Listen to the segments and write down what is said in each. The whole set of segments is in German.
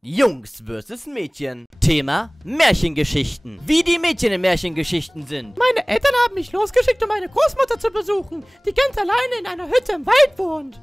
Jungs vs. Mädchen. Thema Märchengeschichten. Wie die Mädchen in Märchengeschichten sind. Meine Eltern haben mich losgeschickt, um meine Großmutter zu besuchen, die ganz alleine in einer Hütte im Wald wohnt.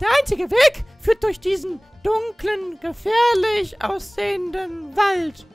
Der einzige Weg führt durch diesen dunklen, gefährlich aussehenden Wald.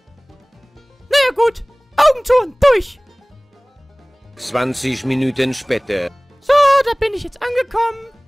Naja gut, Augen zu und durch. 20 Minuten später. So, da bin ich jetzt angekommen.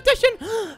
Hallo Großmütterchen,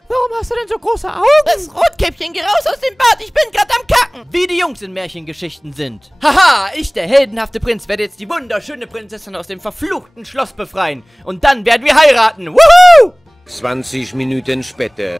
warum hast du denn so große Augen? Das Rotkäppchen, geh raus aus dem Bad, ich bin gerade am Kacken. Wie die Jungs in Märchengeschichten sind. Haha, ich, der heldenhafte Prinz, werde jetzt die wunderschöne Prinzessin aus dem verfluchten Schloss befreien. Und dann werden wir heiraten. Wuhu! 20 Minuten später.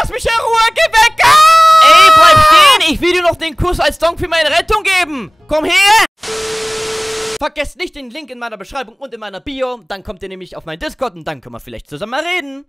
Lass mich in Ruhe, geh weg! Ah! Ey, bleib stehen! Ich will dir noch den Kuss als Dank für meine Rettung geben! Komm her! Vergesst nicht den Link in meiner Beschreibung und in meiner Bio. Dann kommt ihr nämlich auf meinen Discord und dann können wir vielleicht zusammen mal reden.